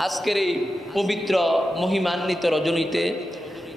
আজকের এই পবিত্র মহিমান্বিত রজনীতে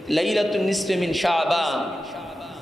লাইলাতুল নিসরেমিন শাহবান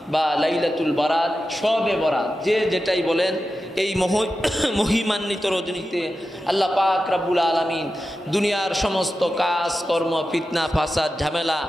বা লাইলাতুল বারাত, সবে বরাত, যে যেটাই বলেন, এই মহ, মহিমান্বিত রজনীতে আল্লাহ পাক রাবুল আলমিন দুনিয়ার সমস্ত কাজ, কর্ম, ফিতনা, ফাসাদ, ঝামেলা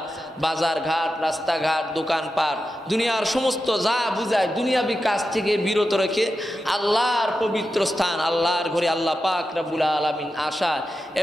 বাজার ঘাট, রাস্তাঘাট, দোকানপাট, দুনিয়ার সমস্ত যা বুঝায় দুনিয়াবি কাজ থেকে বিরত রেখে আল্লাহর পবিত্র স্থান, আল্লাহর ঘরে আল্লাহ পাক রাবুল আলমিন আসা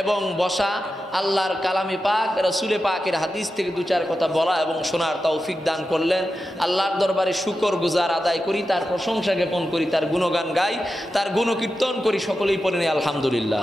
এবং বসা, আল্লাহর কালামে পাক, রসুলে পাকের হাদিস থেকে দু চার কথা বলা এবং শোনার তৌফিক দান করলেন। আল্লাহর দরবারে শুকর গুজার আদায় করি, তার প্রশংসা জ্ঞাপন করি, তার গুণগান গাই, তার গুণকীর্তন করি, সকলেই পড়ে নিই, আলহামদুলিল্লাহ।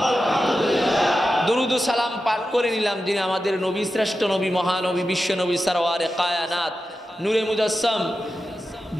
দরুদ সালাম পাঠ করে নিলাম, যিনি আমাদের নবী, শ্রেষ্ঠ নবী, মহানবী, বিশ্ব নবী সারওয়ারে কায়ানাত, নূরে মুজাসম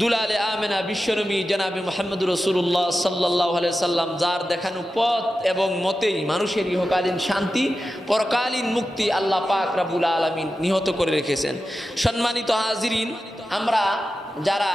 দুলালে আমেনা বিশ্বনবী জনাবি মোহাম্মদ রসুল্লাহ সাল্লাহ সাল্লাম যার দেখানো পথ এবং মতেই মানুষের ইহকালীন শান্তি, পরকালীন মুক্তি আল্লাহ পাক রাবুল আলমিন নিহত করে রেখেছেন। সম্মানিত হাজিরিন, আমরা যারা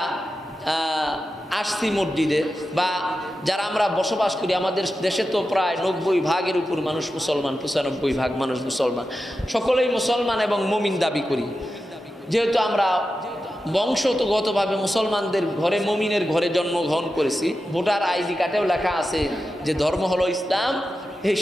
আসছি মসজিদে বা যারা আমরা বসবাস করি, আমাদের দেশে তো প্রায় নব্বই ভাগের উপর মানুষ মুসলমান, পঁচানব্বই ভাগ মানুষ মুসলমান। সকলেই মুসলমান এবং মমিন দাবি করি। যেহেতু আমরা বংশগতভাবে মুসলমানদের ঘরে মমিনের ঘরে জন্মগ্রহণ করেছি, ভোটার আইডি কার্ডেও লেখা আছে যে ধর্ম হলো ইসলাম,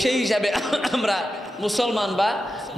সেই হিসাবে আমরা মুসলমান বা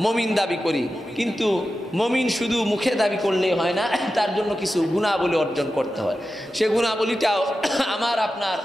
মমিন দাবি করি। কিন্তু মমিন শুধু মুখে দাবি করলে হয় না, তার জন্য কিছু গুণাবলী অর্জন করতে হয়। সে গুণাবলীটাও আমার, আপনার,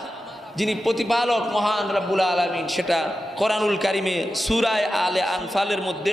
যিনি প্রতিপালক মহান রাব্বুল আলমিন, সেটা কোরআনুল কারিমে সুরায় আলে আনফালের মধ্যে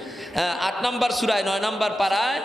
আট নম্বর সুরায়, নয় নম্বর পাড়ায়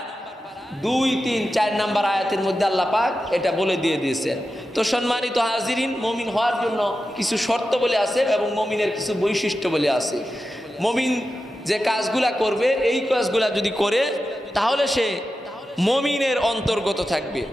দুই, তিন, চার নাম্বার আয়াতের মধ্যে আল্লাহ পাক এটা বলে দিয়ে দিয়েছেন। তো সম্মানিত হাজিরিন, মমিন হওয়ার জন্য কিছু শর্ত বলে আছে এবং মমিনের কিছু বৈশিষ্ট্য বলে আছে। মমিন যে কাজগুলা করবে, এই কাজগুলা যদি করে, তাহলে সে মমিনের অন্তর্গত থাকবে।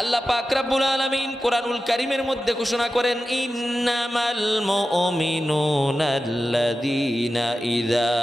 আল্লাহ পাক রাব্বুল আলামিন কোরআনুল কারীমের মধ্যে ঘোষণা করেন, ইন্নামাল মুমিনুনা আল্লাযীনা ইযা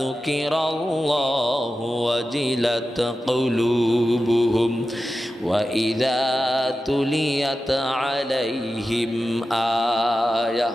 যুকিরাল্লাহু ওয়াজিলাত কুলুবুহুম ইযা তুলিয়াত আলাইহিম আয়া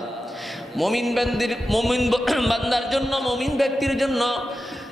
মুমিন বান্দির মুমিন বান্দার জন্য, মমিন ব্যক্তির জন্য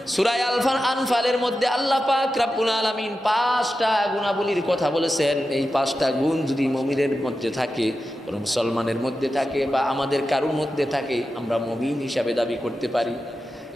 সুরাই আলফান, আনফালের মধ্যে আল্লাহ পাক রাব্বুল আলামিন পাঁচটা গুণাবলীর কথা বলেছেন। এই পাঁচটা গুণ যদি মমিনের মধ্যে থাকে কোনো মুসলমানের মধ্যে থাকে বা আমাদের কারুর মধ্যে থাকে, আমরা মমিন হিসাবে দাবি করতে পারি।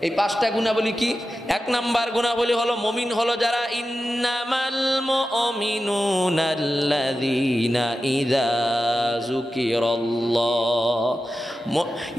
এই পাঁচটা গুণাবলী কি? এক নাম্বার গুণাবলী হলো, মমিন হলো যারা, ইন্নামাল মুমিনুনাল্লাযীনা ইযা যুকিরাল্লাহ।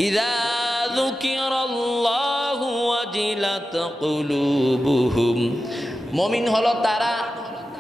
ইযা যুকিরাল্লাহু ওয়াজিলাত কুলুবুহুম। মমিন হলো তারা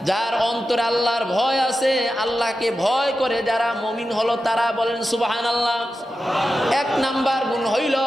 যার অন্তরে আল্লাহর ভয় আছে, আল্লাহকে ভয় করে যারা মমিন হলো তারা বলেন সুবাহান আল্লাহ এক নাম্বার গুণ হইল,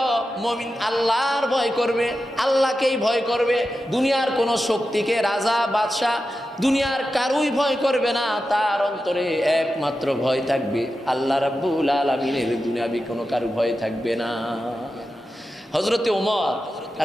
মমিন আল্লাহর ভয় করবে, আল্লাহকেই ভয় করবে। দুনিয়ার কোনো শক্তিকে রাজা, বাদশাহ, দুনিয়ার কারুই ভয় করবে না, তার অন্তরে একমাত্র ভয় থাকবে। আল্লাহ রাব্বুল আলমিনের দুনিয়াবি কোনো কারু ভয় থাকবে না। হজরতে ওমর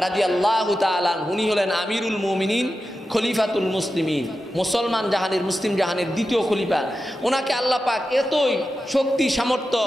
রাজি আল্লাহ তালান উনি হলেন আমিরুল মুমিনিন। খলিফাতুল মুসলিমিন, মুসলমান জাহানের, মুসলিম জাহানের দ্বিতীয় খলিফা। ওনাকে আল্লাহ পাক এতই শক্তি, সামর্থ্য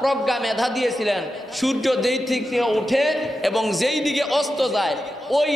প্রজ্ঞা, মেধা দিয়েছিলেন, সূর্য যেই থেকে ওঠে এবং যেই দিকে অস্ত যায়, ওই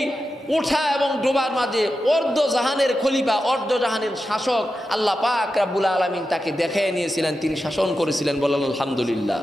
ওঠা এবং ডোবার মাঝে অর্ধ জাহানের খলিফা, অর্ধ জাহানের শাসক আল্লাহ পাক রাব্বুল আলমিন তাকে দেখে নিয়েছিলেন, তিনি শাসন করেছিলেন বলেন আলহামদুলিল্লাহ।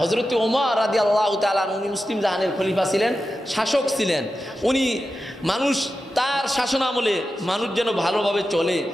হজরত ওমর রাদি আল্লাহ তালান উনি মুসলিম জাহানের খলিফা ছিলেন, শাসক ছিলেন। উনি মানুষ তার শাসন আমলে মানুষ যেন ভালোভাবে চলে,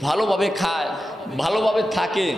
ভালোভাবে খায়, ভালোভাবে থাকে।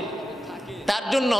তার জন্য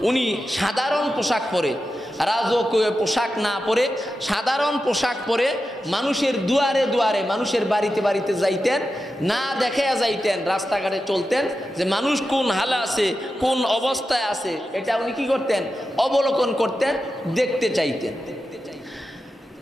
উনি সাধারণ পোশাক পরে, রাজকীয় পোশাক না পরে, সাধারণ পোশাক পরে মানুষের দুয়ারে দুয়ারে, মানুষের বাড়িতে বাড়িতে যাইতেন, না দেখে যাইতেন, রাস্তাঘাটে চলতেন যে মানুষ কোন হালে আছে, কোন অবস্থায় আছে, এটা উনি কি করতেন? অবলোকন করতেন, দেখতে চাইতেন।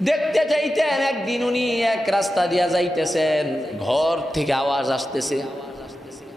দেখতে চাইতেন, একদিন উনি এক রাস্তা দিয়া যাইতেছেন, ঘর থেকে আওয়াজ আসতেছে।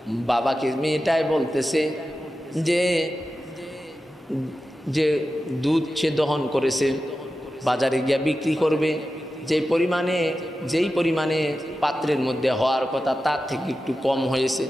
বাবাকে, মেয়েটাই বলতেছে যে যে দুধ সে দহন করেছে, বাজারে গিয়া বিক্রি করবে। যে পরিমাণে, যেই পরিমাণে পাত্রের মধ্যে হওয়ার কথা, তার থেকে একটু কম হয়েছে।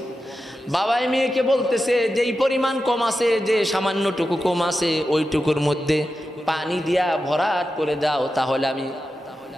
বাবাই মেয়েকে বলতেছে, যেই পরিমাণ কম আছে, যে সামান্যটুকু কম আছে, ওইটুকুর মধ্যে পানি দিয়া ভরাট করে দাও, তাহলে আমি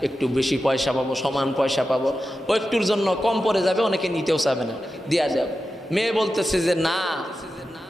একটু বেশি পয়সা পাবো, সমান পয়সা পাবো। ও একটুর জন্য কম পড়ে যাবে, অনেকে নিতেও চাবে না। দিয়া যাবে মেয়ে বলতেছে যে, না,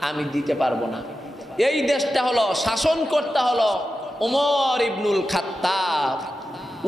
আমি দিতে পারব না। এই দেশটা হলো শাসন করতে হলো ওমর ইবনুল খাত্তাব।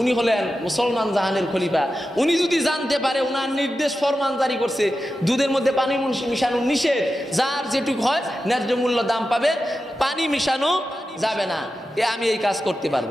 উনি হলেন মুসলমান জাহানের খলিফা। উনি যদি জানতে পারে ওনার নির্দেশ ফরমান জারি করছে, দুধের মধ্যে পানি মিশানো নিষেধ। যার যেটুক হয়, ন্যায্য মূল্য দাম পাবে, পানি মিশানো যাবে না। এ আমি এই কাজ করতে পারব।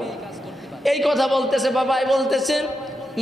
এই কথা বলতেছে বাবাই বলতেছেন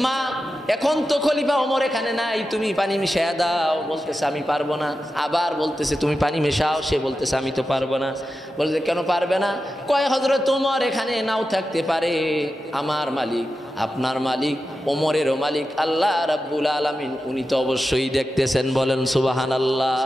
মা, এখন তো খলিফা ওমর এখানে নাই, তুমি পানি মিশিয়ে দাও। বলতেছে, আমি পারব না। আবার বলতেছে, তুমি পানি মেশাও? সে বলতেছে, আমি তো পারব না। বলতে কেন পারবে না? কয় হজরত তোমার এখানে নাও থাকতে পারে। আমার মালিক, আপনার মালিক, ওমরেরও মালিক, আল্লাহ রাব্বুল আলামিন, উনি তো অবশ্যই দেখতেছেন। বলেন সুবাহান আল্লাহ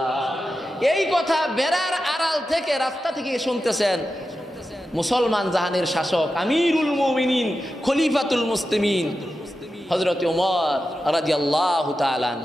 এই কথা বেড়ার আড়াল থেকে রাস্তা থেকে শুনতেছেন মুসলমান জাহানের শাসক আমিরুল মুমিনিন, খলিফাতুল মুসলিমিন হজরত ওমর রাজি আল্লাহ তালান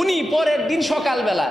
উনি পরের দিন সকালবেলা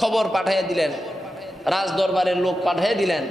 খবর পাঠিয়ে দিলেন রাজ দরবারের লোক পাঠিয়ে দিলেন।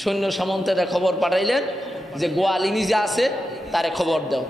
সৈন্য সামন্তেরা খবর পাঠাইলেন যে গোয়ালিনী যে আছে, তারে খবর দাও।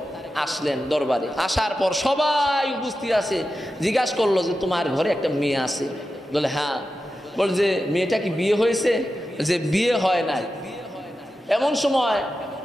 আসলেন দরবারে। আসার পর সবাই উপস্থিত আছে, জিজ্ঞাসা করল যে তোমার ঘরে একটা মেয়ে আছে? বলে হ্যাঁ। বল যে, মেয়েটা কি বিয়ে হয়েছে? যে বিয়ে হয় নাই। এমন সময়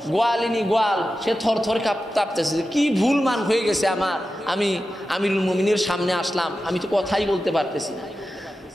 গোয়ালিনী গোয়াল সে থর থর কাঁপ কাঁপতেছে কি ভুল মান হয়ে গেছে আমার। আমি আমিরুল মুমিনের সামনে আসলাম। আমি তো কথাই বলতে পারতেছি না।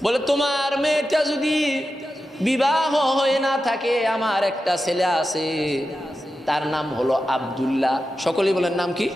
বলে তোমার মেয়েটা যদি বিবাহ হয়ে না থাকে আমার একটা ছেলে আছে। তার নাম হলো আব্দুল্লাহ। সকলেই বলেন নাম কি?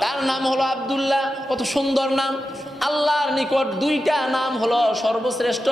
তার নাম হলো আব্দুল্লাহ। কত সুন্দর নাম। আল্লাহর নিকট দুইটা নাম হলো সর্বশ্রেষ্ঠ।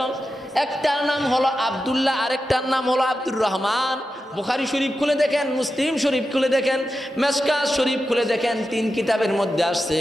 একটার নাম হলো আব্দুল্লাহ, আরেকটার নাম হলো আব্দুর রহমান। বুখারি শরীফ খুলে দেখেন, মুসলিম শরীফ খুলে দেখেন মেসকাজ শরীফ খুলে দেখেন, তিন কিতাবের মধ্যে আসছে।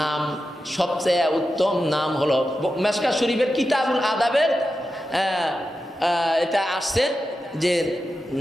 নাম, সবচেয়ে উত্তম নাম হলো মেসকাজ শরীফের কিতাবুল আদাবের এটা আসছে যে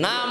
নাম,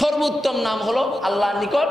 সর্বোত্তম নাম হলো আল্লাহর নিকট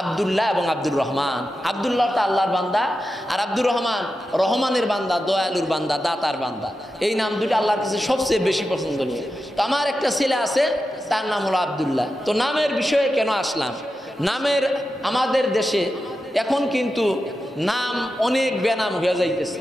আবদুল্লাহ এবং আব্দুর রহমান। আবদুল্লাহ তা আল্লাহর বান্দা আর আব্দুর রহমান রহমানের বান্দা, দয়ালুর বান্দা, দাতার বান্দা। এই নাম দুটো আল্লাহর কাছে সবচেয়ে বেশি পছন্দনীয়। তো আমার একটা ছেলে আছে, তার নাম হলো আবদুল্লাহ। তো নামের বিষয়ে কেন আসলাম? নামের আমাদের দেশে এখন কিন্তু নাম অনেক বেনাম হয়ে যাইতেছে।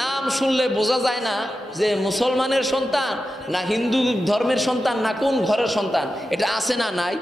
নাম শুনলে বোঝা যায় না যে মুসলমানের সন্তান না হিন্দু ধর্মের সন্তান না কোন ঘরের সন্তান, এটা আছে না নাই?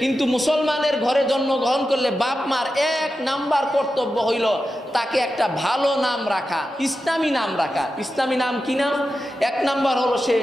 কিন্তু মুসলমানের ঘরে জন্মগ্রহণ করলে বাপ মার এক নাম্বার কর্তব্য হইল তাকে একটা ভালো নাম রাখা, ইসলামী নাম রাখা। ইসলামী নাম কি নাম? এক নাম্বার হলো সে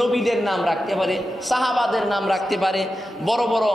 নবীদের নাম রাখতে পারে, সাহাবাদের নাম রাখতে পারে, বড় বড়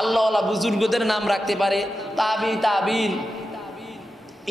আল্লাহওয়ালা বুজুর্গদের নাম রাখতে পারে, তাবি তাবিন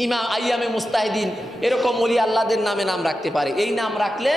ইমাম, আইয়ামে মুস্তাহিদিন, এরকম অলি আল্লাহদের নামে নাম রাখতে পারে। এই নাম রাখলে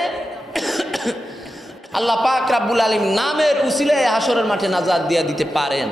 আল্লাহ পাক রাব্বুল আলিম নামের উসিলে হাসরের মাঠে নাজাদ দিয়া দিতে পারেন।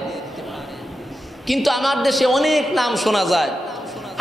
কিন্তু আমার দেশে অনেক নাম শোনা যায়।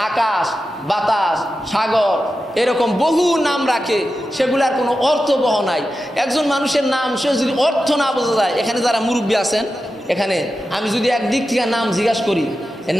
আকাশ, বাতাস, সাগর, এরকম বহু নাম রাখে, সেগুলার কোনো অর্থবহ নাই। একজন মানুষের নাম, সে যদি অর্থ না বোঝা যায়, এখানে যারা মুরব্বী আছেন, এখানে আমি যদি একদিক থেকে নাম জিজ্ঞাসা করি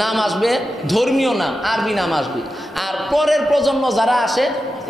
নাম আসবে ধর্মীয় নাম, আরবি নাম আসবে। আর পরের প্রজন্ম যারা আসে,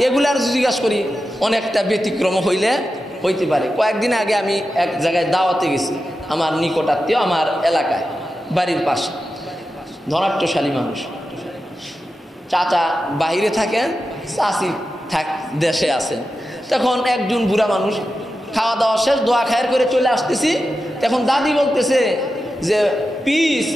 এগুলার জিজ্ঞাসা করি, অনেকটা ব্যতিক্রম হইলে হইতে পারে। কয়েকদিন আগে আমি এক জায়গায় দাওয়াতে গেছি, আমার নিকটাত্মীয় আমার এলাকায়, বাড়ির পাশে। ধনাট্যশালী মানুষ। চাচা বাইরে থাকেন চাষি থাক, দেশে আছেন। তখন একজন বুড়া মানুষ খাওয়া দাওয়া শেষ, দোয়া খায়ের করে চলে আসতেছি। তখন দাদি বলতেছে যে, পিস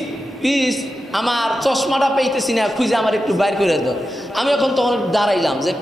পিস, আমার চশমাটা পেইতেছি না, খুঁজে আমার একটু বাইর করে দাও। আমি এখন তখন দাঁড়াইলাম যে,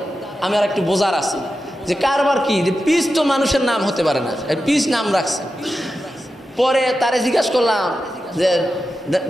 আমি আর একটু বোঝার আছি। যে কারবার কি? যে পিস তো মানুষের নাম হতে পারে না। পিস নাম রাখছে। পরে তারে জিজ্ঞাসা করলাম যে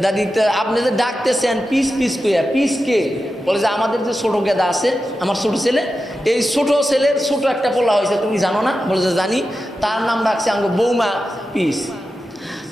দাদি আপনি যে ডাকতেছেন, পিস পিস কইয়া পিস কে? বলে যে, আমাদের যে ছোটো গেদা আছে, আমার ছোট ছেলে, এই ছোট ছেলের ছোট একটা পোলা হয়েছে, তুমি জানো না? বলে যে, জানি। তার নাম রাখছে আমাকে বৌমা পিস।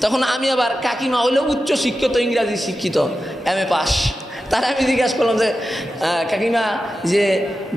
তখন আমি আবার কাকিমা হইলে উচ্চ শিক্ষিত, ইংরাজি শিক্ষিত এম এ পাস। তারা আমি জিজ্ঞাসা করলাম যে কাকিমা, যে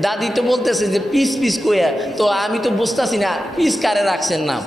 দাদি তো বলতেছে যে পিস পিস কইয়া। তো আমি তো বুঝতেছি না পিস কারে রাখছেন নাম?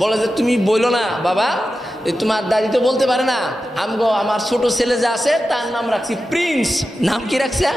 বলে যে, তুমি বইলো না, বাবা। তোমার দাদি তো বলতে পারে না। আমগো আমার ছোট ছেলে যে আছে, তার নাম রাখছি প্রিন্স নাম কি রাখছে?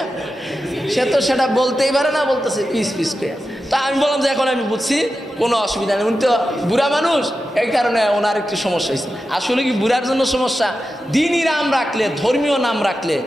সে তো সেটা বলতেই পারে না, বলতেছে পিস পিস কইয়া। তা আমি বললাম যে, এখন আমি বুঝছি, কোনো অসুবিধা নেই। উনি তো বুড়া মানুষ, এই কারণে ওনার একটু সমস্যা হয়েছে আসলে কি বুড়ার জন্য সমস্যা? দিনই নাম রাখলে, ধর্মীয় নাম রাখলে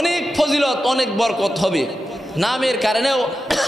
অনেক ফজিলত, অনেক বরকত হবে। নামের কারণেও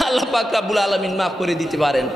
আল্লাহ পাক রাব্বুল আলমিন মাফ করে দিতে পারেন।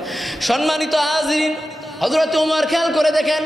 সম্মানিত হাজরিন হজরত উমর খেয়াল করে দেখেন,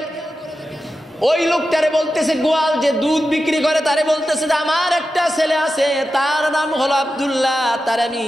ওই লোকটারে বলতেছে, গোয়াল যে দুধ বিক্রি করে, তারে বলতেছে যে আমার একটা ছেলে আছে, তার নাম হলো আবদুল্লাহ, তার আমি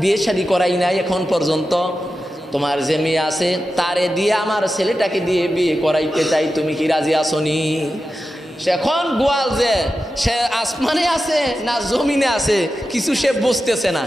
বিয়ে শাদি করাই নাই এখন পর্যন্ত। তোমার যে মেয়ে আছে, তারে দিয়ে আমার ছেলেটাকে দিয়ে বিয়ে করাইতে চাই, তুমি কি রাজি আসনি? সে এখন গোয়াল যে সে আসমানে আছে না জমিনে আছে, কিছু সে বুঝতেছে না।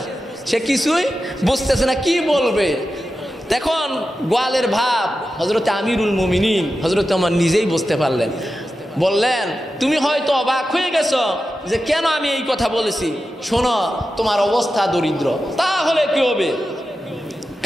সে কিছুই বুঝতেছে না, কি বলবে? দেখুন, গোয়ালের ভাব হজরত আমিরুল মুমিনিন হজরত আমার নিজেই বুঝতে পারলেন। বললেন, তুমি হয়তো অবাক হয়ে গেছো যে কেন আমি এই কথা বলেছি? শোনো, তোমার অবস্থা দরিদ্র। তাহলে কি হবে?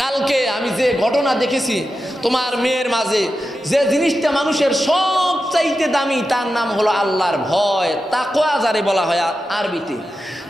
কালকে আমি যে ঘটনা দেখেছি, তোমার মেয়ের মাঝে যে জিনিসটা মানুষের সব চাইতে দামি, তার নাম হলো আল্লাহর ভয়। তাকোয়া যারে বলা হয় আরবিতে।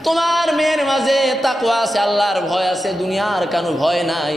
তোমার মেয়ের মাঝে তাকোয়া আছে, আল্লাহর ভয় আছে, দুনিয়ার কানো ভয় নাই,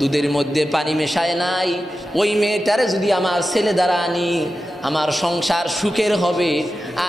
দুধের মধ্যে পানি মেশায় নাই। ওই মেয়েটারে যদি আমার ছেলে দ্বারা আনি, আমার সংসার সুখের হবে।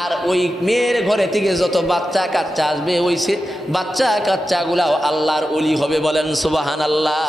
আর ওই মেয়ের ঘরে থেকে যত বাচ্চা কাচ্চা আসবে, ওই সে বাচ্চা কাচ্চাগুলাও আল্লাহর অলি হবে বলেন সুবাহান আল্লাহ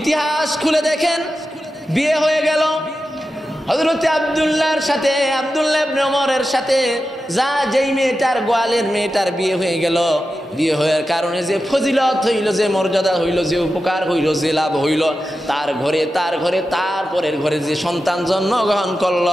ইতিহাস খুলে দেখেন। বিয়ে হয়ে গেল। হজরত আবদুল্লাহর সাথে আবদুল্লাহ নমরের সাথে যা যেই মেয়েটার গোয়ালের মেয়েটার বিয়ে হয়ে গেল, বিয়ে হওয়ার কারণে যে ফজিলত হইল, যে মর্যাদা হইল, যে উপকার হইল, যে লাভ হইল, তার ঘরে তার ঘরে, তার পরের ঘরে যে সন্তান জন্মগ্রহণ করল,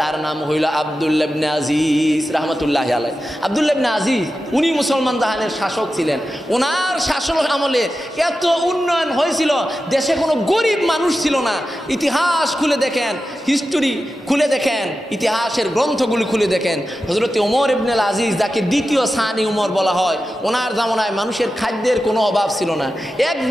তার নাম হইল আবদুল্লাবনে আজিজ রহমতুল্লাহ আলাই আবদুল্লাবনে আজিজ, উনি মুসলমান জাহানের শাসক ছিলেন। ওনার শাসক আমলে এত উন্নয়ন হয়েছিল, দেশে কোনো গরিব মানুষ ছিল না। ইতিহাস খুলে দেখেন হিস্টোরি খুলে দেখেন, ইতিহাসের গ্রন্থগুলি খুলে দেখেন। হজরত ওমর ইবনুল আজিজ যাকে দ্বিতীয় সানি উমর বলা হয়, ওনার জামনায় মানুষের খাদ্যের কোনো অভাব ছিল না। এক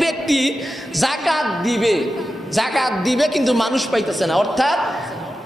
ব্যক্তি জাকাত দিবে জাকাত দিবে কিন্তু মানুষ পাইতেছে না। অর্থাৎ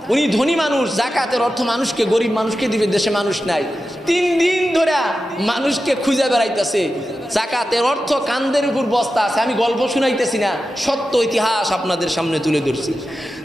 উনি ধনী মানুষ জাকাতের অর্থ মানুষকে, গরিব মানুষকে দিবে, দেশে মানুষ নাই। তিন দিন ধরে মানুষকে খুঁজে বেড়াইতেছে। জাকাতের অর্থ কান্দের উপর বস্তা আছে, আমি গল্প শুনাইতেছি না, সত্য ইতিহাস আপনাদের সামনে তুলে ধরছি।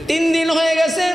তিন দিন হয়ে গেছে,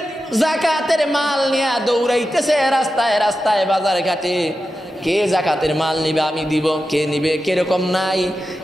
জাকাতের মাল নিয়ে দৌড়াইতেছে রাস্তায় রাস্তায় বাজার ঘাটে। কে জাকাতের মাল নিবে, আমি দিব, কে নিবে, কীরকম নাই।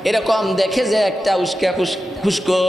এরকম দেখে যে একটা উস্কা খুস্কো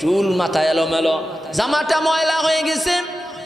চুল মাথায় এলোমেলো। জামাটা ময়লা হয়ে গেছে,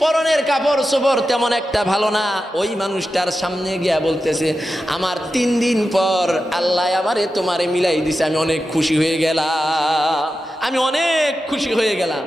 পরনের কাপড় চোপড় তেমন একটা ভালো না। ওই মানুষটার সামনে গিয়া বলতেছে, আমার তিন দিন পর আল্লাহ আমারে তোমারে মিলাই দিছে, আমি অনেক খুশি হয়ে গেলাম। আমি অনেক খুশি হয়ে গেলাম।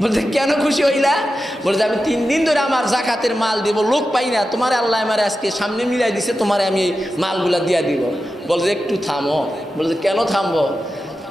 বলছে কেন খুশি হইলা? বলছে আমি তিন দিন ধরে আমার জাকাতের মাল দিব, লোক পাই না। তোমার আল্লাহ আমার আজকে সামনে মিলাই দিছে, তোমার আমি এই মালগুলা দিয়া দিব। বলছে একটু থামো। বলছে কেন থামবো?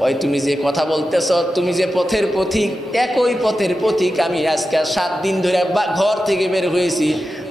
ওই তুমি যে কথা বলতেছ, তুমি যে পথের পথিক, একই পথের পথিক আমি আজকে সাত দিন ধরে ঘর থেকে বের হয়েছি।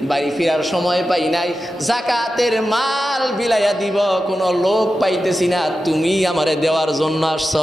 বাড়ি ফেরার সময় পাই নাই। জাকাতের মাল বিলাইয়া দিব, কোনো লোক পাইতেছি না। তুমি আমারে দেওয়ার জন্য আসছ।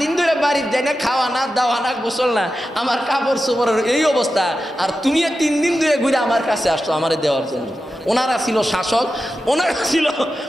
দিন ধরে বাড়ির যাই না খাওয়া না, দাওয়া না, গোসল না, আমার কাপড় চোপড়ের এই অবস্থা। আর তুমি তিন দিন ধরে ঘুরে আমার কাছে আসছো, আমার দেওয়ার জন্য। ওনারা ছিল শাসক, ওনারা ছিল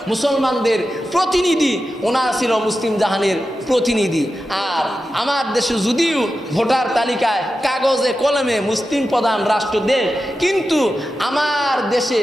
মুসলমানদের প্রতিনিধি, ওনারা ছিল মুসলিম জাহানের প্রতিনিধি। আর আমার দেশে যদিও ভোটার তালিকায় কাগজে, কলমে মুসলিম প্রধান রাষ্ট্র দেশ কিন্তু আমার দেশে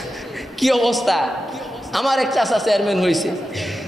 কি অবস্থা? আমার এক চাষা চেয়ারম্যান হয়েছে।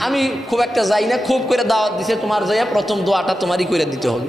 আমি খুব একটা যাই না, খুব করে দাওয়াত দিছে, তোমার যাইয়া প্রথম দোয়াটা তোমারই করে দিতে হবে।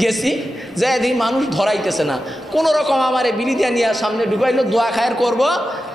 গেছি যে দিই মানুষ ধরাইতেছে না। কোনো রকম আমার বিলি দিয়া নিয়ে সামনে ঢুকাইলো, দোয়া খায়ের করব,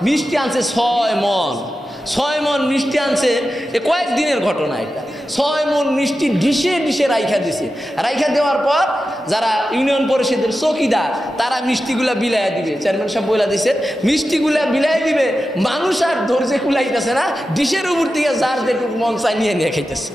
মিষ্টি আনছে ছয় মন। ছয় মন মিষ্টি আনছে, এ কয়েক দিনের ঘটনা এটা। ছয় মন মিষ্টি ডিশে ডিশে রাইখা দিছে। রাইখা দেওয়ার পর যারা ইউনিয়ন পরিষদের চৌকিদার, তারা মিষ্টিগুলা বিলাইয়া দিবে। চেয়ারম্যান সাহেব বইলা দিছে মিষ্টিগুলা বিলাই দিবে, মানুষ আর ধৈর্য কুলাইতেছে না ডিশের উপর থেকে যার যেটুকু মন চাই নিয়ে নিয়ে খাইতেছে।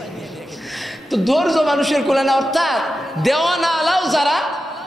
তো ধৈর্য মানুষের কোলে না, অর্থাৎ দেওয়ানা আলাও যারা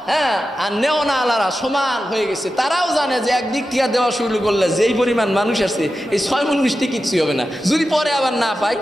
হ্যাঁ আর নেওয়ানা আলারা সমান হয়ে গেছে। তারাও জানে যে একদিক থেকে দেওয়া শুরু করলে যেই পরিমাণ মানুষ আছে এই ছয় মন মিষ্টি কিচ্ছুই হবে না। যদি পরে আবার না পাই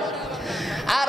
আর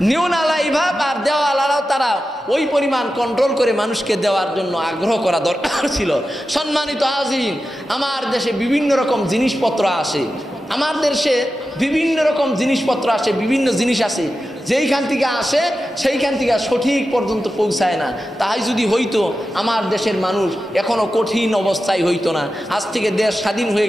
নিউনালা ভাব, আর দেওয়ালারাও তারা ওই পরিমাণ কন্ট্রোল করে মানুষকে দেওয়ার জন্য আগ্রহ করা দরকার ছিল। সম্মানিত আজিন আমার দেশে বিভিন্ন রকম জিনিসপত্র আসে। আমার দেশে বিভিন্ন রকম জিনিসপত্র আসে, বিভিন্ন জিনিস আছে যেইখান থেকে আসে, সেইখান থেকে সঠিক পর্যন্ত পৌঁছায় না। তাই যদি হইতো, আমার দেশের মানুষ এখনও কঠিন অবস্থায় হইতো না। আজ থেকে দেশ স্বাধীন হয়ে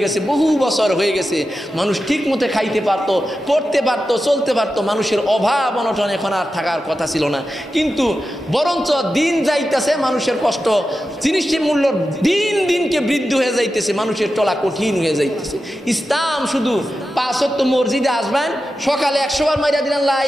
গেছে, বহু বছর হয়ে গেছে। মানুষ ঠিক মতো খাইতে পারতো, পড়তে পারতো, চলতে পারতো। মানুষের অভাব অনটন এখন আর থাকার কথা ছিল না। কিন্তু বরঞ্চ দিন যাইতেছে, মানুষের কষ্ট। জিনিসটির মূল্য দিন দিনকে বৃদ্ধি হয়ে যাইতেছে, মানুষের চলা কঠিন হয়ে যাইতেছে। ইসলাম শুধু পাঁচত্ব মসজিদে আসবেন, সকালে একশোবার মাইরা দিলেন, লা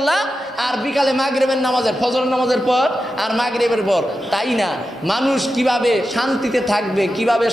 ইল্লাল্লাহ আর বিকালে মাগরেবের নামাজের ফজর নামাজের পর আর মাগরেবের পর। তাই না? মানুষ কীভাবে শান্তিতে থাকবে, কীভাবে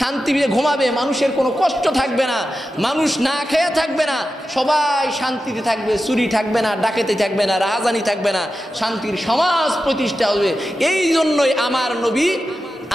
শান্তিতে ঘুমাবে, মানুষের কোনো কষ্ট থাকবে না। মানুষ না খেয়ে থাকবে না, সবাই শান্তিতে থাকবে, চুরি থাকবে না, ডাকেতে থাকবে না, রাহাজানি থাকবে না, শান্তির সমাজ প্রতিষ্ঠা হবে। এই জন্যই আমার নবী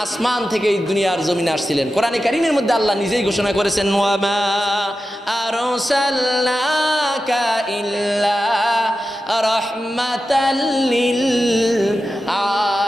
আসমান থেকে এই দুনিয়ার জমিনে আসছিলেন। কোরআনে কারিমের মধ্যে আল্লাহ নিজেই ঘোষণা করেছেন, ওয়ামা আরসালনাকা ইল্লা রাহমাতাল লিল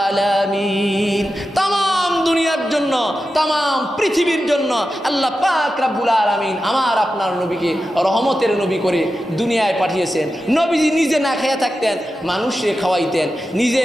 আলামিন তাম দুনিয়ার জন্য তাম পৃথিবীর জন্য আল্লাহ পাক রাব্বুল আলামিন আমার আপনার নবীকে রহমতের নবী করে দুনিয়ায় পাঠিয়েছেন। নবীজি নিজে না খেয়ে থাকতেন, মানুষকে খাওয়াইতেন। নিজে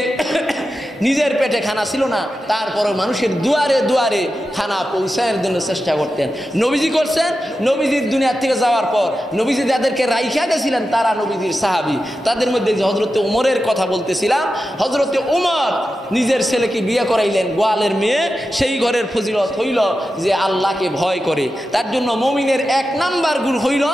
নিজের পেটে খানা ছিল না তারপরে মানুষের দুয়ারে দুয়ারে খানা পৌঁছানোর জন্য চেষ্টা করতেন। নবীজি করছেন, নবীজির দুনিয়ার থেকে যাওয়ার পর নবীজি যাদেরকে রাইখা গেছিলেন তারা নবীজির সাহাবি। তাদের মধ্যে যে হজরতে উমরের কথা বলতেছিলাম হজরতে উমর নিজের ছেলেকে বিয়ে করাইলেন, গোয়ালের মেয়ে, সেই ঘরের ফজিলত হইল যে আল্লাহকে ভয় করে। তার জন্য মমিনের এক নাম্বার গুণ হইল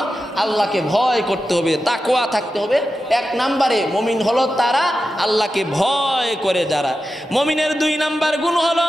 আল্লাহকে ভয় করতে হবে তাকোয়া থাকতে হবে। এক নাম্বারে মমিন হলো তারা আল্লাহকে ভয় করে যারা। মমিনের দুই নাম্বার গুণ হল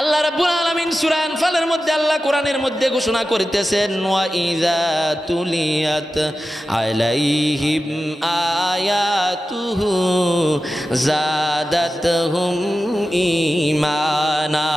আল্লাহ রাব্বুল আলামিন সূরা আনফালের মধ্যে আল্লাহ কোরআনের মধ্যে ঘোষণা করিতেছেন, ওয়া ইযা তুলিয়াত আলাইহিম আয়াতুহু জাদাতহুম ঈমানা।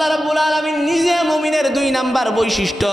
আল্লাহ রাব্বুল আলামিন নিজে মুমিনের দুই নাম্বার বৈশিষ্ট্য,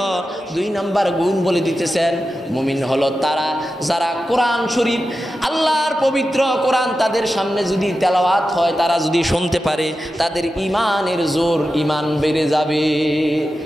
দুই নাম্বার গুণ বলে দিতেছেন। মুমিন হলো তারা যারা কোরআন শরীফ, আল্লাহর পবিত্র কোরআন তাদের সামনে যদি তেলাওয়াত হয়, তারা যদি শুনতে পারে, তাদের ইমানের জোর ইমান বেড়ে যাবে।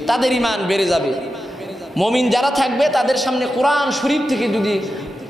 তাদের ইমান বেড়ে যাবে। মমিন যারা থাকবে, তাদের সামনে কোরআন শরীফ থেকে যদি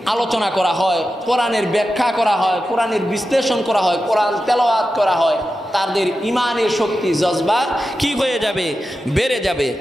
আলোচনা করা হয়, কোরআনের ব্যাখ্যা করা হয়, কোরআনের বিশ্লেষণ করা হয়, কোরআন তেলাওয়াত করা হয়, তাদের ইমানের শক্তি, জজবা কি হয়ে যাবে? বেড়ে যাবে।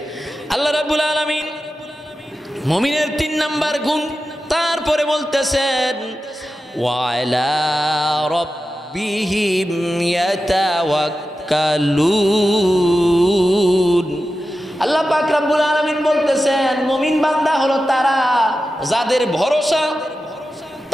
আল্লাহ রাব্বুল আলামিন মমিনের তিন নাম্বার গুণ তারপরে বলতেছেন, ওয়ালা আল্লাহ পাক রব্বুল আলামিন বলতেছেন, মুমিন বান্দা হলো তারা যাদের ভরসা,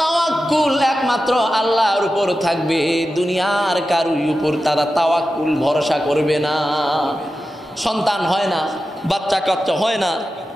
তাওয়াক্কুল একমাত্র আল্লাহর উপর থাকবে। দুনিয়ার কারুর উপর তারা তাওয়াক্কুল ভরসা করবে না। সন্তান হয় না, বাচ্চা কাচ্চা হয় না,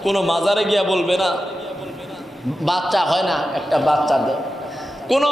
কোনো মাজারে গিয়া বলবে না। বাচ্চা হয় না, একটা বাচ্চা দে কোনো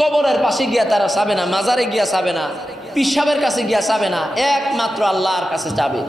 কবরের পাশে গিয়া তারা চাবে না, মাজারে গিয়া চাবে না, পিসাবের কাছে গিয়া চাবে না, একমাত্র আল্লাহর কাছে চাবে।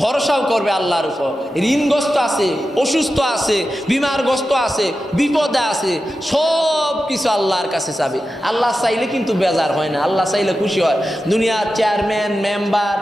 ভরসাও করবে আল্লাহর উপর। ঋণগ্রস্ত আছে, অসুস্থ আছে, বিমারগ্রস্ত আছে, বিপদে আছে সব কিছু আল্লাহর কাছে চাবে। আল্লাহ চাইলে কিন্তু বেজার হয় না, আল্লাহ চাইলে খুশি হয়। দুনিয়ার চেয়ারম্যান মেম্বার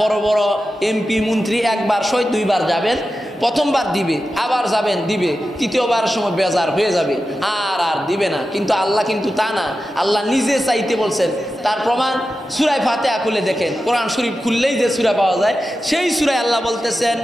বড় বড় এমপি মন্ত্রী একবার সই দুইবার যাবেন প্রথমবার দিবে, আবার যাবেন, দিবে, তৃতীয়বার সময় বেজার হয়ে যাবে, আর আর দিবে না। কিন্তু আল্লাহ কিন্তু তা না। আল্লাহ নিজে চাইতে বলছেন, তার প্রমাণ সুরায় ফাতে খুলে দেখেন। কোরআন শরীফ খুললেই যে সুরা পাওয়া যায়, সেই সুরায় আল্লাহ বলতেছেন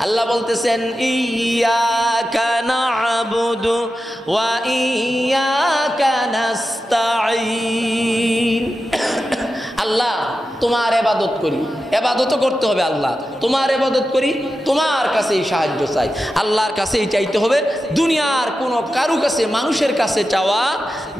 আল্লাহ বলতেছেন ইয়াকা না'বুদু ওয়া আল্লাহ, তোমার এবাদত করি। এবাদতও করতে হবে আল্লাহ। তোমার এবাদত করি, তোমার কাছেই সাহায্য চাই। আল্লাহর কাছেই চাইতে হবে, দুনিয়ার কোনো কারু কাছে, মানুষের কাছে চাওয়া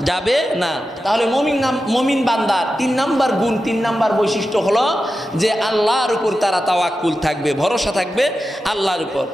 যাবে না। তাহলে মমিন নাম, মমিন বান্দার তিন নাম্বার গুণ, তিন নাম্বার বৈশিষ্ট্য হলো যে আল্লাহর উপর তারা তাওয়াক্কুল থাকবে, ভরসা থাকবে আল্লাহর উপর।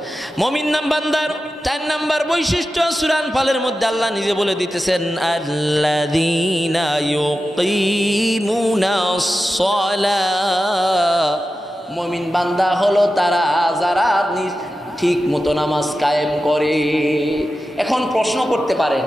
মমিন নাম বান্দার চার নাম্বার বৈশিষ্ট্য, সুরান ফালের মধ্যে আল্লাহ নিজে বলে দিতেছেন সালাহ মমিন বান্দা হলো তারা যারা ঠিক মতো নামাজ কায়েম করে। এখন প্রশ্ন করতে পারেন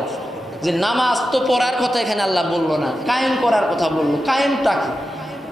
যে নামাজ তো পড়ার কথা এখানে আল্লাহ বলল না, কায়েম করার কথা বলল, কায়েমটা কি?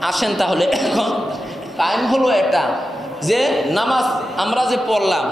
আসেন তাহলে, এখন কায়েম হলো এটা যে নামাজ আমরা যে পড়লাম,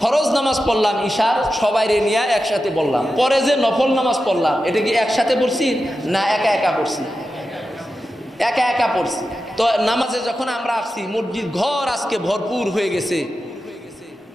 ফরজ নামাজ পড়লাম, ঈশার সবাই রে নিয়ে একসাথে বললাম, পরে যে নফল নামাজ পড়লাম, এটা কি একসাথে পড়ছি না একা একা পড়ছি? একা একা পড়ছি। তো নামাজে যখন আমরা আসছি মসজিদ ঘর আজকে ভরপুর হয়ে গেছে।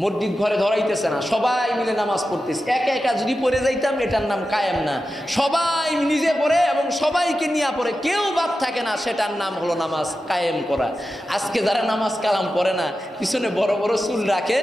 মসজিদ ঘরে ধরাইতেছে না, সবাই মিলে নামাজ পড়তেছে। একা একা যদি পড়ে যাইতাম, এটার নাম কায়েম না। সবাই নিজে পড়ে এবং সবাইকে নিয়ে পড়ে, কেউ বাদ থাকে না, সেটার নাম হলো নামাজ কায়েম করা। আজকে যারা নামাজ কালাম পড়ে না, পিছনে বড় বড় চুল রাখে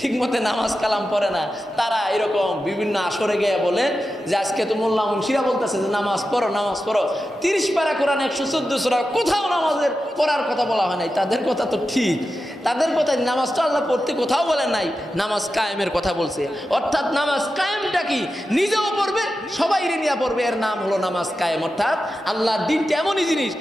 ঠিক মতো নামাজ কালাম পড়ে না, তারা এরকম বিভিন্ন আসরে গিয়ে বলে যে, আজকে তো মোল্লা মুন্সিরা বলতেছে যে, নামাজ পড়ো নামাজ পড়ো। তিরিশ পারা কোরআন, একশো চোদ্দ সুরা, কোথাও নামাজের পড়ার কথা বলা হয় নাই। তাদের কথা তো ঠিক। তাদের কথা নামাজ তো আল্লাহ পড়তে কোথাও বলেন নাই, নামাজ কায়েমের কথা বলছে। অর্থাৎ নামাজ কায়েমটা কি? নিজেও পড়বে সবাই নিয়ে পড়বে, এর নাম হলো নামাজ কায়েম। অর্থাৎ আল্লাহর দিনটা এমনই জিনিস,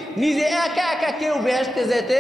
নিজে একা একা কেউ বেহেসতে যেতে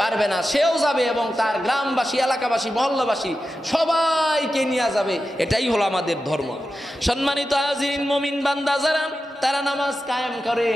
পারবে না, সেও যাবে এবং তার গ্রামবাসী, এলাকাবাসী, মহল্লাবাসী সবাইকে নিয়ে যাবে। এটাই হলো আমাদের ধর্ম। সম্মানিত আজিন মমিন বান্দা যারা, তারা নামাজ কায়েম করে।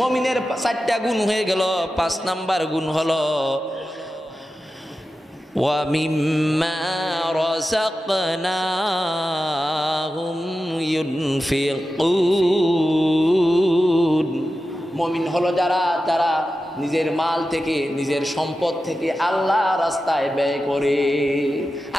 মমিনের চারটা গুণ হয়ে গেল, পাঁচ নাম্বার গুণ হলো ومما رزقناهم ينفقون মমিন হলো যারা তারা নিজের মাল থেকে নিজের সম্পদ থেকে আল্লাহ রাস্তায় ব্যয় করে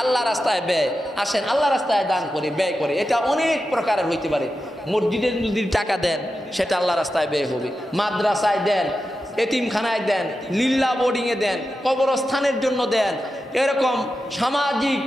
আল্লাহ রাস্তায় ব্যয় আসেন আল্লাহ রাস্তায় দান করে ব্যয় করে এটা অনেক প্রকারের হইতে পারে মসজিদে যদি টাকা দেন সেটা আল্লাহ রাস্তায় ব্যয় হবে মাদ্রাসায় দেন এতিমখানায় দেন লিল্লা বোর্ডিংয়ে দেন কবরস্থানের জন্য দেন এরকম সামাজিক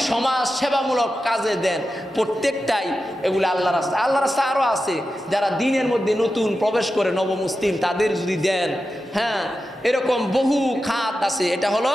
সমাজ সেবামূলক কাজে দেন প্রত্যেকটাই এগুলো আল্লাহ রাস্তা। আল্লাহ রাস্তা আরও আছে। যারা দিনের মধ্যে নতুন প্রবেশ করে নবমুসলিম, তাদের যদি দেন হ্যাঁ এরকম বহু খাত আছে। এটা হলো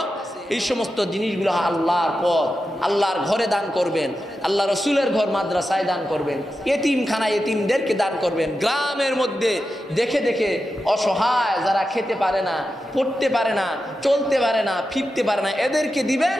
এই সমস্ত জিনিসগুলো আল্লাহর পথ, আল্লাহর ঘরে দান করবেন, আল্লাহ রসুলের ঘর মাদ্রাসায় দান করবেন এতিমখানা এতিমদেরকে দান করবেন, গ্রামের মধ্যে দেখে দেখে অসহায় যারা খেতে পারে না, পড়তে পারে না, চলতে পারে না, ফিরতে পারে না, এদেরকে দিবেন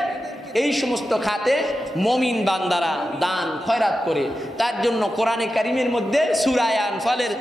এই সমস্ত খাতে মমিন বান্দারা দান খয়রাত করে। তার জন্য কোরআনে কারিমের মধ্যে সুরায় আনফালের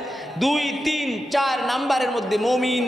দুই তিন চার নাম্বারের মধ্যে মমিন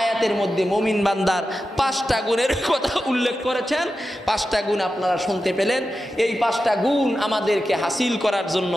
আয়াতের মধ্যে মমিন বান্দার পাঁচটা গুণের কথা উল্লেখ করেছেন। পাঁচটা গুণ আপনারা শুনতে পেলেন। এই পাঁচটা গুণ আমাদেরকে হাসিল করার জন্য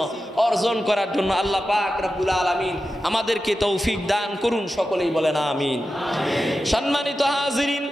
অর্জন করার জন্য আল্লাহ পাক রব্বুল আলমিন আমাদেরকে তৌফিক দান করুন সকলেই বলেন আমিন। সম্মানিত হাজিরিন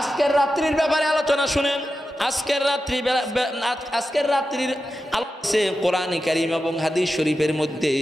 আজকের রাত্রির ব্যাপারে আলোচনা শুনেন। আজকের রাত্রি আজকের রাত্রির আলোচে কোরআন করিম এবং হাদিস শরীফের মধ্যে।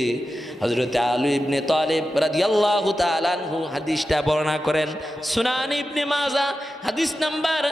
হজরত আলু ইবনে তালেব রাদিয়াল্লাহু তাআলাহু হাদিসটা বর্ণনা করেন। সুনান ইবনে মাজা, হাদিস নাম্বার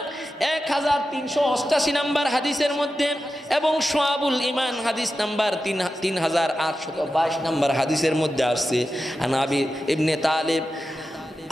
এক হাজার তিনশো অষ্টাশি নাম্বার হাদিসের মধ্যে এবং সোয়াবুল ইমান হাদিস নাম্বার তিন তিন হাজার আটশো বাইশ নাম্বার হাদিসের মধ্যে আসছে। আনাবি ইবনে তালেব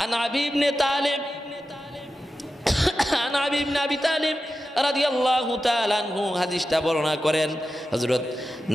আনাবি ইবনে তালেব আনাবি ইবনে আবি তালেব রাদিয়াল্লাহু তাআলা আনহু হাদিসটা বর্ণনা করেন। হযরত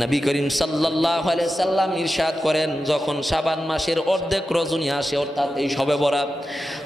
নবী করিম সাল্লাল্লাহু আলাইহি সাল্লাম ইরশাদ করেন, যখন শাবান মাসের অর্ধেক রজনী আসে, অর্থাৎ এই শবে বরাত,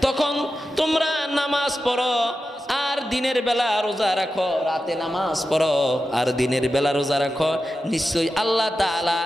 তখন তোমরা নামাজ পড়ো আর দিনের বেলা রোজা রাখো, রাতে নামাজ পড়ো আর দিনের বেলা রোজা রাখো। নিশ্চয়ই আল্লাহ তাআলা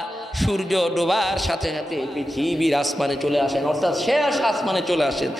সূর্য ডোবার সাথে সাথে পৃথিবীর আসমানে চলে আসেন, অর্থাৎ শেষ আসমানে চলে আসেন।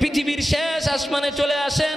পৃথিবীর শেষ আসমানে চলে আসেন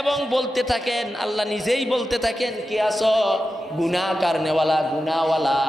এবং বলতে থাকেন, আল্লাহ নিজেই বলতে থাকেন, কে আসো গুনাহ কারণেওয়ালা গুনাওয়ালা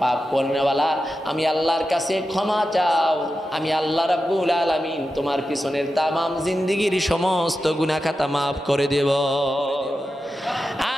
পাপ করনেওয়ালা আমি আল্লাহর কাছে ক্ষমা চাও, আমি আল্লাহ রাব্বুল আলামিন তোমার পিছনের তামাম জিন্দিগির সমস্ত গুনা খাতা মাফ করে দেব।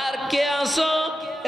আর কে আসো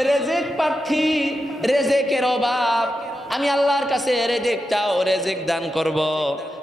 রেজেক প্রার্থী, রেজেকের অভাব। আমি আল্লাহর কাছে রেজেক চাও, রেজেক দান করব।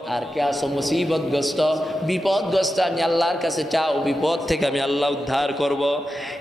আর কে আসো মুসিবতগ্রস্ত, বিপদগ্রস্ত, আমি আল্লাহর কাছে চাও, বিপদ থেকে আমি আল্লাহ উদ্ধার করব।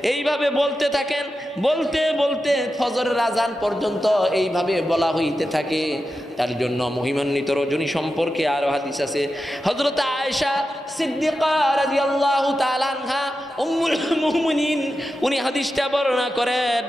এইভাবে বলতে থাকেন, বলতে বলতে ফজরের আজান পর্যন্ত এইভাবে বলা হইতে থাকে। তার জন্য মহিমান্বিত রজনী সম্পর্কে আরও হাদিস আছে। হজরত আয়েশা সিদ্দিকা রাদিয়াল্লাহু তাআলা আনহা, উম্মুল মুমিনিন, উনি হাদিসটা বর্ণনা করেন।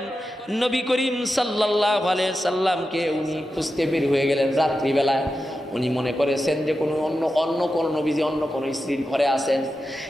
নবী করিম সাল্লাল্লাহু আলাইহি সাল্লামকে উনি খুঁজতে বের হয়ে গেলেন রাত্রিবেলায়। উনি মনে করেছেন যে কোনো অন্য অন্য কোনো নবীজি অন্য কোনো স্ত্রীর ঘরে আছেন।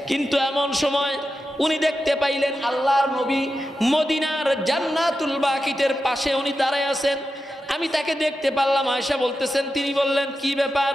কিন্তু এমন সময় উনি দেখতে পাইলেন আল্লাহর নবী মদিনার জান্নাতুল বাকিতের পাশে উনি দাঁড়ায় আছেন। আমি তাকে দেখতে পারলাম আয়সা বলতেছেন, তিনি বললেন, কি ব্যাপার?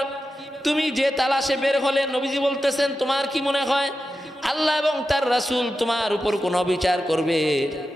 তুমি যে তালাশে বের হলে নবীজি বলতেছেন, তোমার কি মনে হয়? আল্লাহ এবং তার রাসূল তোমার উপর কোন বিচার করবে।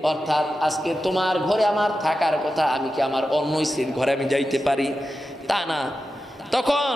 অর্থাৎ আজকে তোমার ঘরে আমার থাকার কথা, আমি কি আমার অন্য স্ত্রীর ঘরে আমি যাইতে পারি? তা না। তখন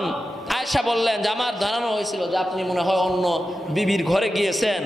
আয়সা বললেন, যে আমার জানানো হয়েছিল যে আপনি মনে হয় অন্য বিবির ঘরে গিয়েছেন।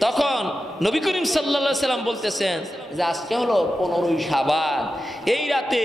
তখন নবী করিম সাল্লা সাল্লাম বলতেছেন যে আজকে হলো পনেরোই সাবান এই রাতে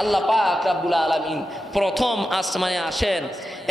আল্লাহ পাক রাব্বুল আলমিন প্রথম আসমানে আসেন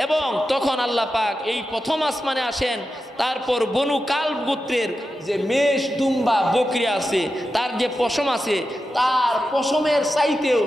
এবং তখন আল্লাহ পাক এই প্রথম আসমানে আসেন। তারপর বনু কাল গোত্রের যে মেষ, দুম্বা, বকরি আছে, তার যে পশম আছে তার পশমের চাইতেও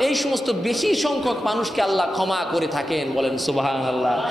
এই সমস্ত বেশি সংখ্যক মানুষকে আল্লাহ ক্ষমা করে থাকেন। বলেন সুবাহান আল্লাহ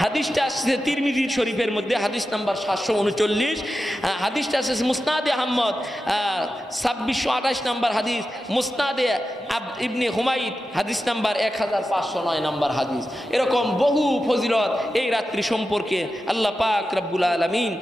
হাদিসটা আসছে তিরমিজি শরীফের মধ্যে, হাদিস নাম্বার সাতশো উনচল্লিশ। হাদিসটা আসছে মুসনাদে আহমদ। ছাব্বিশশো আঠাশ নাম্বার হাদিস, মুসনাদে আব- ইবনে হুমাইদ হাদিস নাম্বার এক হাজার পাঁচশো নয় নাম্বার হাদিস। এরকম বহু ফজিলত এই রাত্রি সম্পর্কে আল্লাহ পাক রব্বুল আলমিন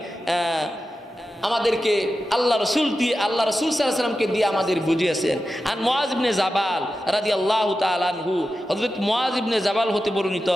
আমাদেরকে আল্লাহ রসুল দিয়ে, আল্লাহ রসুল সাল্লামকে দিয়ে আমাদের বুঝিয়েছেন। আর মোয়াজ ইবনে জাবাল রাদি আল্লাহ তালহু হজরত মোয়াজ ইবনে জাবাল হতে বর্ণিত,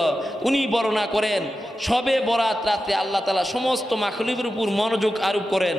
উনি বর্ণনা করেন, সবে বরাত রাতে আল্লাহ তালা সমস্ত মাখলিবের উপর মনোযোগ আরোপ করেন।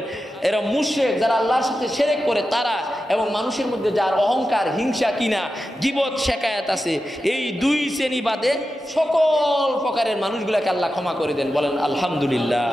এরা মুশেক যারা আল্লাহর সাথে সেরেক করে, তারা এবং মানুষের মধ্যে যার অহংকার, হিংসা কিনা, গিবত শেখায়াত আছে, এই দুই শ্রেণি বাদে সকল প্রকারের মানুষগুলাকে আল্লাহ ক্ষমা করে দেন, বলেন আলহামদুলিল্লাহ।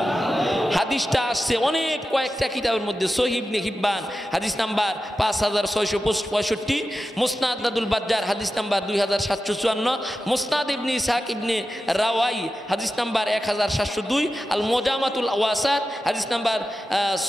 হাদিসটা আসছে অনেক কয়েকটা কিতাবের মধ্যে সহিবনে হিব্বান, হাদিস নাম্বার পাঁচ হাজার ছয়শো পঁয়ষট্টি, মুসনাদ দাদুল বাজ্জার, হাদিস নাম্বার দুই হাজার সাতশো চুয়ান্ন, মুসনাদ ইবনি ইসাক ইবনে রাওয়াই, হাদিস নাম্বার এক হাজার সাতশো দুই আল মোজামাতুল ওয়াসাদ হাদিস নাম্বার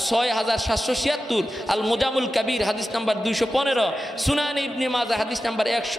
ছয় হাজার সাতশো ছিয়াত্তর আল মোজামুল কাবির, হাদিস নাম্বার দুইশো পনেরো, সুনান ইবনে মাজা হাদিস নাম্বার একশো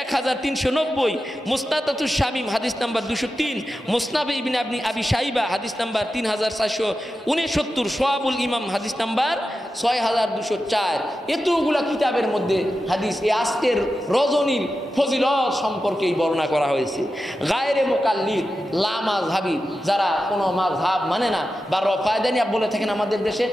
এক হাজার তিনশো নব্বই মুস্তাতুল শামিম, হাদিস নাম্বার দুশো তিন, মুসনাবে ইবিন আবনি আবি সাইবা হাদিস নাম্বার তিন হাজার চারশো উনসত্তর সোয়াবুল ইমাম হাদিস নাম্বার ছয় হাজার দুশো চার। এতগুলা কিতাবের মধ্যে হাদিস এই আজকের রজনীর ফজিলত সম্পর্কেই বর্ণনা করা হয়েছে। গায়েরে মোকাল্লিদ লামা ঝাবি যারা কোনো মাঝহাব মানে না বা রফায়দানিয়া বলে থাকেন আমাদের দেশে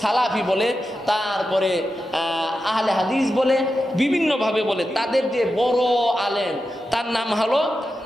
সালাফি বলে তারপরে আহ, আহলে হাদিস বলে বিভিন্নভাবে বলে তাদের যে বড় আলেম তার নাম হলো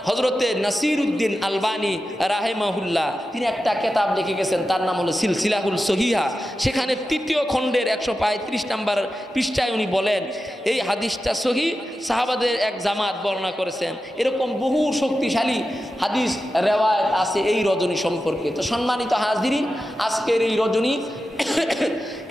হজরতে নাসির উদ্দিন আলবানি রাহেমাহুল্লাহ, তিনি একটা কেতাব লিখে গেছেন, তার নাম হলো সিলসিলাহুল সহিহা। সেখানে তৃতীয় খণ্ডের একশো পঁয়ত্রিশ নাম্বার পৃষ্ঠায় উনি বলেন, এই হাদিসটা সহি, সাহাবাদের এক জামাত বর্ণনা করেছেন। এরকম বহু শক্তিশালী হাদিস রেওয়ায়ত আছে এই রজনী সম্পর্কে। তো সম্মানিত হাজিরি আজকের এই রজনী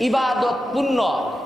ইবাদত পূর্ণ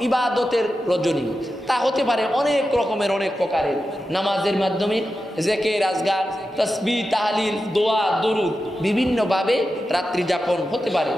ইবাদতের রজনী। তা হতে পারে অনেক রকমের, অনেক প্রকারের। নামাজের মাধ্যমে জেকে, রাজগার, তসবি, তাহালিল, দোয়া, দরুদ বিভিন্নভাবে রাত্রি যাপন হতে পারে।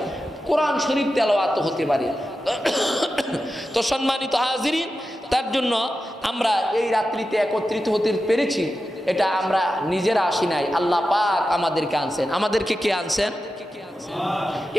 কোরআন শরীফ তেলাওয়াত হতে পারে। তো সম্মানিত হাজিরিন, তার জন্য আমরা এই রাত্রিতে একত্রিত হতে পেরেছি। এটা আমরা নিজেরা আসি নাই, আল্লাহ পাক আমাদেরকে আনছেন। আমাদেরকে কে আনছেন?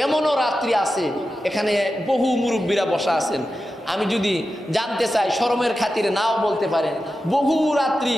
এমনও রাত্রি আছে এখানে বহু মুরব্বীরা বসা আছেন। আমি যদি জানতে চাই, শরমের খাতিরে নাও বলতে পারেন। বহু রাত্রি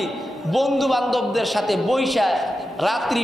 বন্ধু বান্ধবদের সাথে বৈশাখ রাত্রি,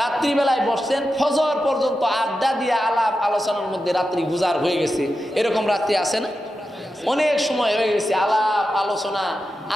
রাত্রিবেলায় বসছেন। ফজর পর্যন্ত আড্ডা দিয়ে আলাপ আলোচনার মধ্যে রাত্রি গুজার হয়ে গেছে। এরকম রাত্রি আছে না? অনেক সময় হয়ে গেছে, আলাপ, আলোচনা,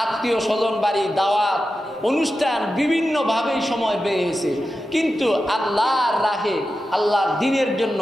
আত্মীয় স্বজন, বাড়ি, দাওয়াত, অনুষ্ঠান বিভিন্নভাবেই সময় বের হয়েছে। কিন্তু আল্লাহর রাহে, আল্লাহর দিনের জন্য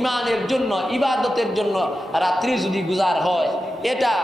ইমানের জন্য, ইবাদতের জন্য রাত্রি যদি গুজার হয়, এটা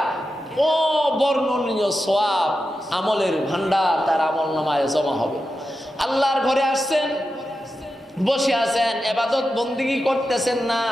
অবর্ণনীয় সোয়াব আমলের ভান্ডার তার আমল নামায় জমা হবে। আল্লাহর ঘরে আসছেন, বসে আছেন, এবাদত বন্দিগি করতেছেন না,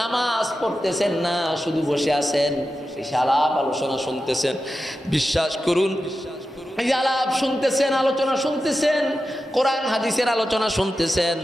নামাজ পড়তেছেন না, শুধু বসে আছেন। আলাপ আলোচনা শুনতেছেন, বিশ্বাস করুন, এই আলাপ শুনতেছেন, আলোচনা শুনতেছেন, কোরআন, হাদিসের আলোচনা শুনতেছেন,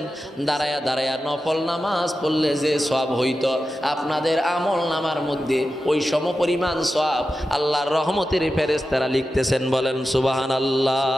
দাঁড়ায়া দাঁড়ায়া নফল নামাজ পড়লে যে সব হইতো, আপনাদের আমল নামার মধ্যে ওই সম পরিমাণ সব আল্লাহর রহমতের ফেরেস তারা লিখতেছেন, বলেন সুবাহান আল্লাহ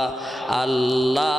আল্লাহ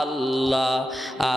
আল্লাহ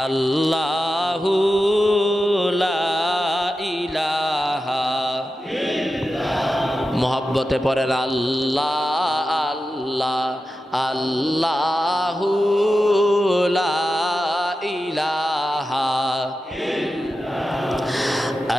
আল্লাহু মোহাব্বতে পড়েন আল্লাহ আল্লাহ আল্লাহু ইলাহা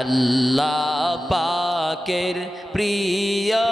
আল্লাহ পাকের প্রিয়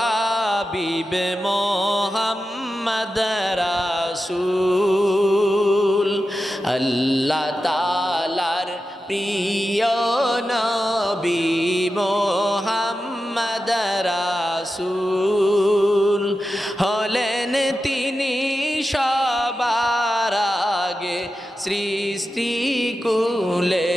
হাবিব মোহাম্মদ রাসূল। আল্লাহ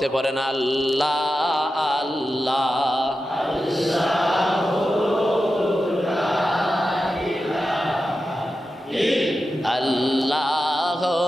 মোহব্বতে পড়েন আল্লাহ আল্লাহ। আল্লাহতে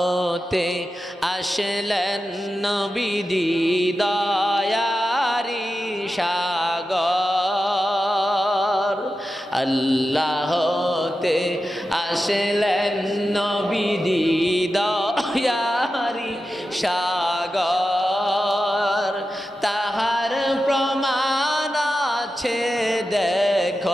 আসলেন নবীজি দয়ারি সাগর। আল্লাহতে আসলেন নবীজি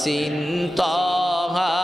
ইয়াসিন তহা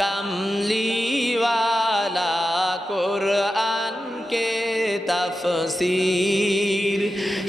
কমলিওয়ালা কুরআন কে তফসির।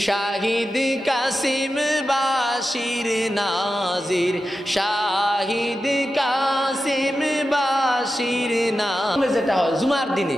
শাহিদ কাসিম বাশির নাজির। শাহিদ কাসিম বাশির না যেটা হয়, জুমার দিনে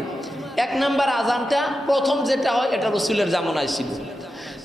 এক নাম্বার আজানটা প্রথম যেটা হয়, এটা রসুলের জামনায় ছিল।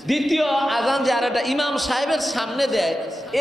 দ্বিতীয় আজান যে আর একটা ইমাম সাহেবের সামনে দেয়।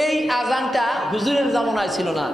এই আজানটা হুজুরের জামনায় ছিল না।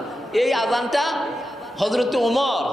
এই আজানটা হজরত ওমর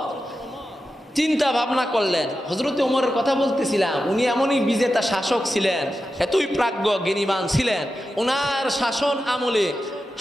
চিন্তা ভাবনা করলেন। হজরত ওমরের কথা বলতেছিলাম, উনি এমনই বিজেতা শাসক ছিলেন, এতই প্রাজ্ঞ, জ্ঞানীবান ছিলেন। ওনার শাসন আমলে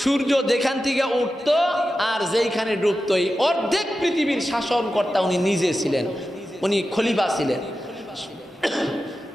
সূর্য যেখান থেকে উঠত আর যেইখানে ডুবত, এই অর্ধেক পৃথিবীর শাসনকর্তা উনি নিজে ছিলেন, উনি খলিফা ছিলেন।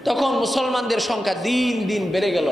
তখন মুসলমানদের সংখ্যা দিন দিন বেড়ে গেল।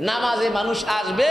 নামাজে মানুষ আসবে,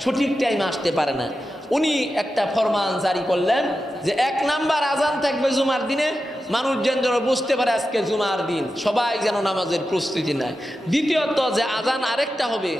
সঠিক টাইমে আসতে পারে না। উনি একটা ফরমান জারি করলেন যে, এক নাম্বার আজান থাকবে জুমার দিনে। মানুষজন যেন বুঝতে পারে আজকে জুমার দিন, সবাই যেন নামাজের প্রস্তুতি নেয়। দ্বিতীয়ত যে আজান আরেকটা হবে,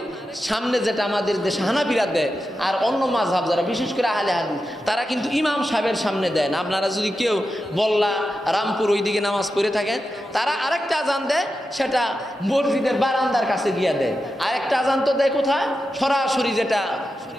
সামনে যেটা আমাদের দেশে হানাবিরা দেয়, আর অন্য মাঝহাব যারা, বিশেষ করে আহলে হাদিস, তারা কিন্তু ইমাম সাহেবের সামনে দেয় না। আপনারা যদি কেউ বল্লা, রামপুর ওইদিকে নামাজ পড়ে থাকেন, তারা আরেকটা আজান দেয়, সেটা মসজিদের বারান্দার কাছে গিয়ে দেয়। আরেকটা আজান তো দেয় কোথায়? সরাসরি যেটা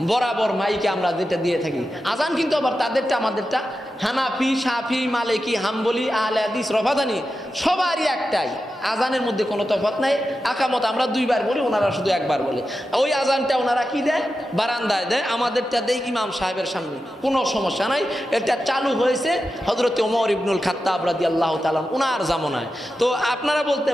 বরাবর মাইকে আমরা যেটা দিয়ে থাকি। আজান কিন্তু আবার তাদেরটা, আমাদেরটা হানাফি সাফি মালিকি, হাম্বলি, আহলে হাদিস, রফাদানি, সবারই একটাই। আজানের মধ্যে কোনো তফাৎ নাই। আকামত আমরা দুইবার বলি, ওনারা শুধু একবার বলে। ওই আজানটা ওনারা কি দেয়? বারান্দায় দেয়। আমাদেরটা দেয় ইমাম সাহেবের সামনে। কোনো সমস্যা নাই। এটা চালু হয়েছে হজরত ওমর ইবনুল খাত্তাব রাদি আল্লাহ তালাম ওনার জামনায়। তো আপনারা বলতে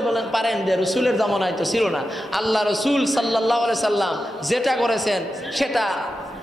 বলেন, পারেন যে রসুলের জামনায় তো ছিল না। আল্লাহ রসুল সাল্লাহ সাল্লাম যেটা করেছেন, সেটা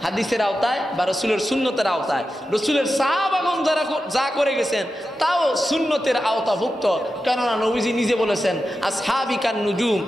হাদিসের আওতায় বা রসুলের শূন্যতের আওতায়। রসুলের সাহাবাগন যারা যা করে গেছেন, তাও শূন্যতের আওতাভুক্ত। কেননা নবীজি নিজে বলেছেন আর আসহাবিকান নুজুম।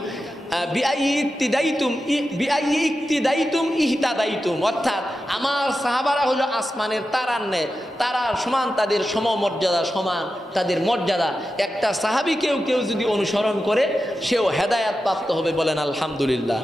অর্থাৎ আমার সাহাবারা হলো আসমানের তারার ন্যায় তারার সমান তাদের সমমর্যাদা, সমান তাদের মর্যাদা। একটা সাহাবি কেউ কেউ যদি অনুসরণ করে, সেও হেদায়াত প্রাপ্ত হবে বলেন আলহামদুলিল্লাহ।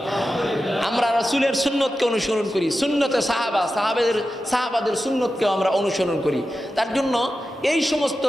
আমরা রাসুলের সুন্নতকে অনুসরণ করি, সুন্নতে সাহাবা, সাহাবাদের সাহাবাদের সুন্নতকেও আমরা অনুসরণ করি। তার জন্য এই সমস্ত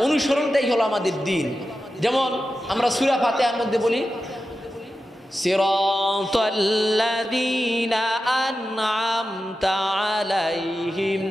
অনুসরণটাই হলো আমাদের দিন। যেমন আমরা সুরা ফাতেহার মধ্যে বলি صراط الذين أنعمت عليهم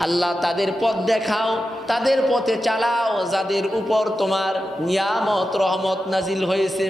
আল্লাহ তাদের পথ দেখাও তাদের পথে চালাও যাদের উপর তোমার নিয়ামত রহমত নাজিল হয়েছে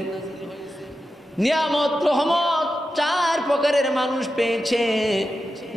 নিয়ামত রহমত চার প্রকারের মানুষ পেয়েছে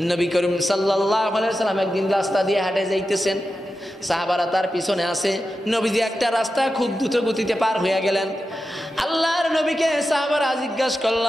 নবী করিম সাল্লাহ সাল্লাম একদিন রাস্তা দিয়ে হাঁটে যাইতেছেন সাহাবারা তার পিছনে আছে নবীজি একটা রাস্তা খুব দ্রুত গতিতে পার হয়ে গেলেন আল্লাহর নবীকে সাহাবারা জিজ্ঞাসা করল,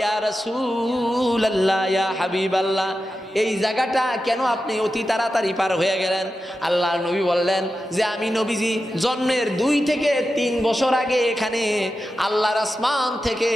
ইয়া রাসূল আল্লাহ ইয়া হাবিব আল্লাহ এই জায়গাটা কেন আপনি অতি তাড়াতাড়ি পার হয়ে গেলেন? আল্লাহর নবী বললেন যে, আমি নবীজি, জন্মের দুই থেকে তিন বছর আগে এখানে আল্লাহর আসমান থেকে